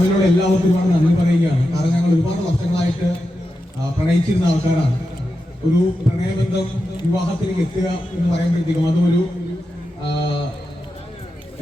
ഫാമിലിയുള്ള എല്ലാവർക്കും ഒരുപാട് നന്ദി പറയുകയാണ്. കാരണം ഞങ്ങൾ ഒരുപാട് വർഷങ്ങളായിട്ട് പ്രണയിച്ചിരുന്ന ആൾക്കാരാണ്. ഒരു പ്രണയബന്ധം വിവാഹത്തിലേക്ക് എത്തുക എന്ന് പറയുമ്പോഴത്തേക്കും അതൊരു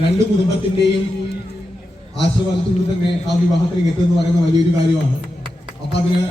രണ്ടു കുടുംബത്തിന്റെയും ആശീർവാദത്തോടെ തന്നെ ആ വിവാഹത്തിലേക്ക് എത്തുക എന്ന് പറയുന്ന വലിയൊരു കാര്യമാണ്. അപ്പൊ അതിന്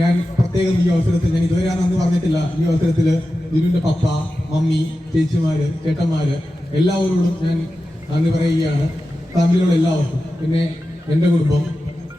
ഞാൻ പ്രത്യേകം ഈ അവസരത്തിൽ ഞാൻ ഇതുവരെ ആണെന്ന് പറഞ്ഞിട്ടില്ല. ഈ അവസരത്തിൽ ലിനുവിന്റെ പപ്പ മമ്മി ചേച്ചിമാര് ചേട്ടന്മാര് എല്ലാവരോടും ഞാൻ നന്ദി പറയുകയാണ്. ഫാമിലിയോട് എല്ലാവർക്കും. പിന്നെ എന്റെ കുടുംബം.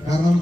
കാരണം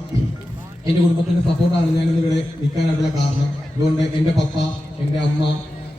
എന്റെ കുടുംബത്തിന്റെ സപ്പോർട്ടാണ് ഞാൻ ഇവിടെ നിൽക്കാനായിട്ടുള്ള കാരണം. അതുകൊണ്ട് എന്റെ പപ്പ എന്റെ അമ്മ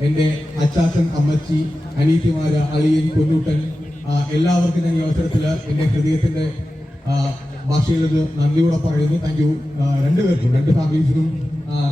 എന്റെ അച്ചാച്ചൻ അമ്മച്ചി അനീത്തിമാര് അളിയൻ പൊന്നൂട്ടൻ ആ, എല്ലാവർക്കും ഞാൻ ഈ അവസരത്തിൽ എന്റെ ഹൃദയത്തിന്റെ ഭാഷയിലത് നന്ദിയോടെ പറയുന്നു. താങ്ക് യു രണ്ടുപേർക്കും രണ്ട് ഫാമിലീസിനും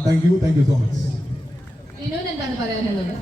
thank you thank you so much എന്താണ് പറയാനുള്ളത്?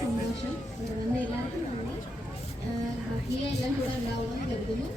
സന്തോഷം. എല്ലാവർക്കും നന്ദി. എല്ലാം കൂടെ ഉണ്ടാവുമെന്ന് കരുതുന്നു.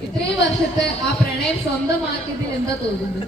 ഇത്രയും വർഷത്തെ ആ പ്രണയം സ്വന്തമാക്കിയതിൽ എന്താ തോന്നുന്നത്?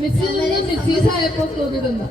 മിസ്സിൽ നിന്ന് മിസ്സീസ് ആയപ്പോ തോന്നിയതെന്താ?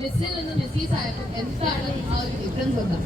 മിസ്സിൽ നിന്ന് മിസ്സീസ് ആയപ്പോ എന്താണ് ആ ഒരു ഡിഫറൻസ് എന്താ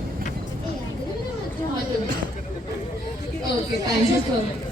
okay thank you so much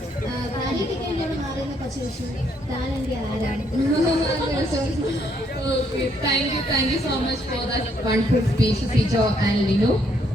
താലിയൊക്കെ എന്നോട് മാറുന്ന കുറച്ച് വർഷം താൻ എന്റെ ആരാണ്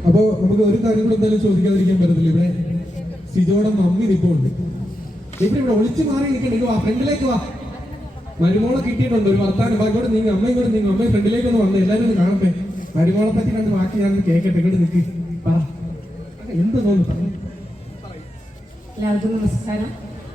അപ്പോ നമുക്ക് ഒരു കാര്യം കൂടെ എന്തായാലും ചോദിക്കാതിരിക്കാൻ പറ്റത്തില്ല. ഇവിടെ സിജോയുടെ മമ്മി നിപ്പുണ്ട് ഇവിടെ ഇവിടെ ഒളിച്ചു മാറി നിൽക്കണെങ്കിൽ വാ ഫ്രണ്ടിലേക്ക് വാ. മരുമോളെ കിട്ടിയിട്ടുണ്ട് ഒരു വർത്താനം. ബാക്കിയോട് നീങ്ങ അമ്മയും ഇങ്ങോട്ട് നീങ്ങ. അമ്മയും ഫ്രണ്ടിലേക്ക് ഒന്ന് വന്ന്. എല്ലാവരും ഒന്ന് കാണട്ടെ. മരുമോളെ പറ്റി രണ്ട് ബാക്കി ഞാൻ കേക്കട്ടെ. ഇങ്ങോട്ട് നിൽക്കി പറ. എന്ത് തോന്നുന്നു? എല്ലാവർക്കും നമസ്കാരം.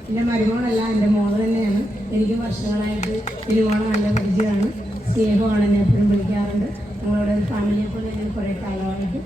എന്റെ മരുമോളല്ല എന്റെ മോൾ തന്നെയാണ്. എനിക്ക് വർഷങ്ങളായിട്ട് തിരുവോണം നല്ല പരിചയമാണ്. സ്നേഹമാണ് എന്നെ എപ്പോഴും വിളിക്കാറുണ്ട്. ഞങ്ങളുടെ ഫാമിലിയെ പോലെ ഞാൻ കുറേ കാലമായിട്ട്.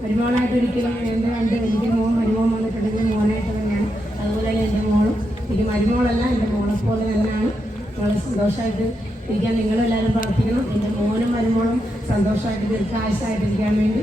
മരുമോളായിട്ട് ഒരിക്കലും എന്റെ രണ്ട് എനിക്ക് മോൻ മരുമോൻ വന്നിട്ടുണ്ടെങ്കിൽ മോനായിട്ട് തന്നെയാണ്. അതുപോലെ തന്നെ എന്റെ മോളും. എനിക്ക് മരുമോളല്ല എന്റെ മോളെ പോലെ തന്നെയാണ്. വളരെ സന്തോഷമായിട്ട് ഇരിക്കാൻ നിങ്ങളെല്ലാവരും പ്രാർത്ഥിക്കണം. എന്റെ മോനും മരുമോളും സന്തോഷമായിട്ട് ദീർഘായുസായിട്ടിരിക്കാൻ വേണ്ടി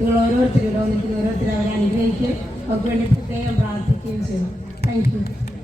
നിങ്ങൾ ഓരോരുത്തരും വന്നിരിക്കുന്ന ഓരോരുത്തരും അവരെ അനുഗ്രഹിക്കുകയും അവർക്ക് വേണ്ടി പ്രത്യേകം പ്രാർത്ഥിക്കുകയും Thank you.